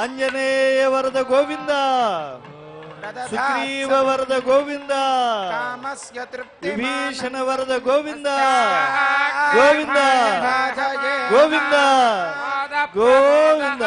ಆಂಜನೇಯ ವರದ ಗೋವಿಂದ ಸುಗ್ರೀವ ವರದ ಗೋವಿಂದ ವಿಭೀಷಣ ವರದ ಗೋವಿಂದ ಗೋವಿಂದ ಗೋವಿಂದ ಗೋವಿಂದ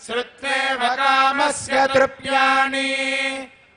श्रुत्वेव कामस्य तृप्याणि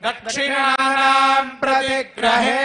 दक्षिणानाम् प्रतिग्रहे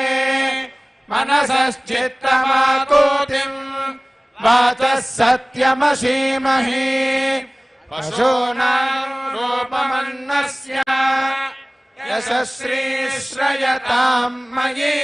मनसश्चित्तमाकोतिम् वाच सत्यमशीमहि पशूनाम् रूपमन्नस्य यशश्रीश्रयताम् मयि।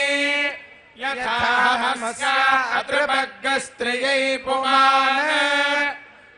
यथाहमस्य अतृभग्गस्त्रियै पुमान्।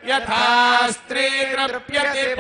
यथा स्त्री तृप्यति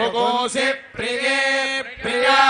प्रिये प्रिया।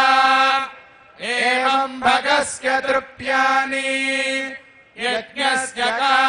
एवम् भगस्य तृप्यानि। यज्ञस्य का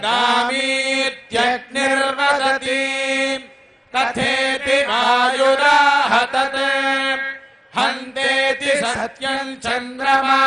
ददामीत्यग्निर्वदति कथेति वायुराहतत्। हन्तेति सत्यम् चन्द्रमा।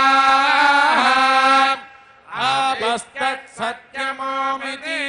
आपस्तत्सत्यमोमिति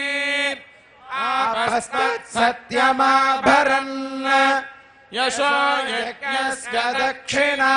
आपस्तत्सत्यमाभरन् यशो यज्ञस्य दक्षिणा।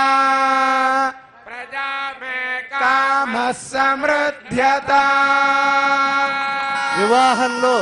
प्रजा मे कामः समृध्यता వివాహంలో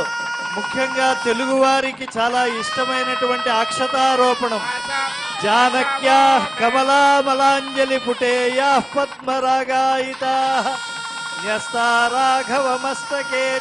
ముఖ్యంగా తెలుగువారికి చాలా ఇష్టమైనటువంటి అక్షతారోపణం. జానక్యా కమలామలాంజలి పుటేయా పద్మరాగాయితా. న్యస్తా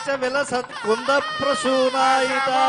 చ విలసత్ కుంద ప్రసూనాయితా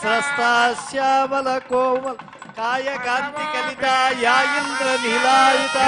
స్రస్తా శ్యామల కోమల కాయ కాంతి కలిత యాయింద్ర ఇంద్ర నీలాయిత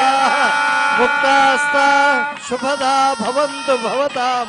శుభదా భవంతు భవతాం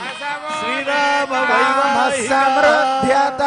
శ్రీరామ కామ సమృద్ధ్యత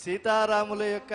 సీతారాముల యొక్క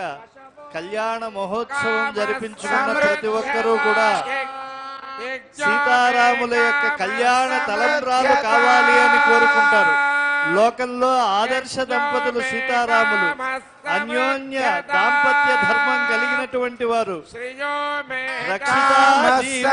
కళ్యాణ మహోత్సవం జరిపించుకున్న ప్రతి ఒక్కరూ కూడా సీతారాముల యొక్క కళ్యాణ తలంబ్రాలు కావాలి అని కోరుకుంటారు లోకంలో ఆదర్శ దంపతులు సీతారాములు అన్యోన్య దాంపత్య ధర్మం కలిగినటువంటి వారు. రక్షిత రక్షిత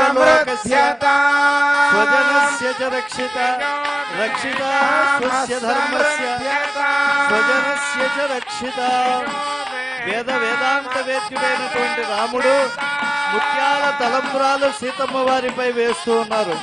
రక్షిత స్వస్య ధర్మస్య స్వజనస్య చ రక్షిత. వేద వేదాంత వేద్యుడైనటువంటి రాముడు ముత్యాల తలంబ్రాలు సీతమ్మ వారిపై వేస్తూ ఉన్నారు.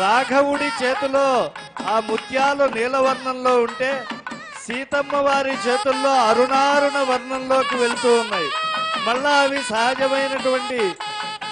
రాఘవుడి చేతిలో ఆ ముత్యాలు నీలవర్ణంలో ఉంటే సీతమ్మ వారి చేతుల్లో అరుణారుణ వర్ణంలోకి వెళ్తూ ఉన్నాయి. మళ్ళా అవి సహజమైనటువంటి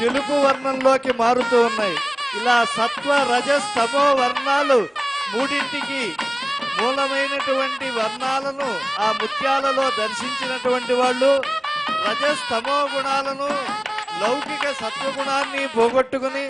తెలుపు వర్ణంలోకి మారుతూ ఉన్నాయి. ఇలా సత్వ రజస్తమో వర్ణాలు మూడింటికి మూలమైనటువంటి వర్ణాలను ఆ ముత్యాలలో దర్శించినటువంటి వాళ్ళు రజస్తమో గుణాలను లౌకిక సత్వగుణాన్ని పోగొట్టుకుని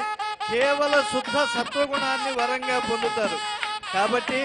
కేవల శుద్ధ సత్వగుణాన్ని వరంగా పొందుతారు. కాబట్టి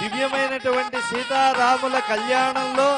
దివ్యమైనటువంటి సీతారాముల కళ్యాణంలో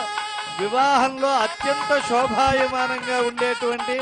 వివాహంలో అత్యంత శోభాయమానంగా ఉండేటువంటి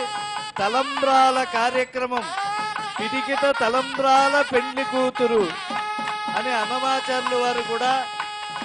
తలంబ్రాల కార్యక్రమం పిడికిట తలంబ్రాల పెండ్లి కూతురు అని అన్నమాచార్యులు వారు కూడా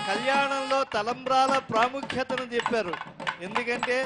కళ్యాణంలో తలంబ్రాల ప్రాముఖ్యతను చెప్పారు. ఎందుకంటే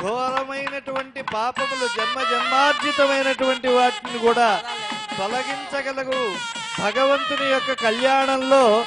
ఘోరమైనటువంటి పాపములు జన్మ జన్మార్జితమైనటువంటి వాటిని కూడా తొలగించగలగు భగవంతుని యొక్క కళ్యాణంలో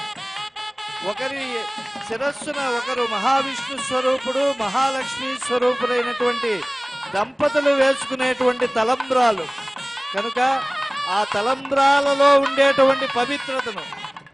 ఒకరి శిరస్సున ఒకరు మహావిష్ణు స్వరూపుడు మహాలక్ష్మి స్వరూపుడైనటువంటి దంపతులు వేసుకునేటువంటి తలంబ్రాలు. కనుక ఆ తలంబ్రాలలో ఉండేటువంటి పవిత్రతను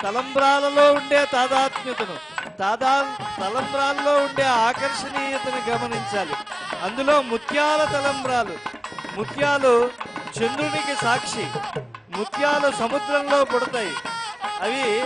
తలంబ్రాలలో ఉండే తాదాత్మ్యతను తాదా తలంబ్రాల్లో ఉండే ఆకర్షణీయతను గమనించాలి. అందులో ముత్యాల తలంబ్రాలు ముత్యాలు చంద్రునికి సాక్షి. ముత్యాలు సముద్రంలో పుడతాయి. అవి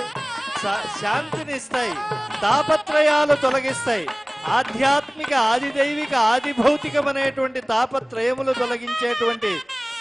శా- శాంతిని ఇస్తాయి తాపత్రయాలు తొలగిస్తాయి. ఆధ్యాత్మిక ఆదిదైవిక ఆది భౌతికమనేటువంటి తాపత్రయములు తొలగించేటువంటి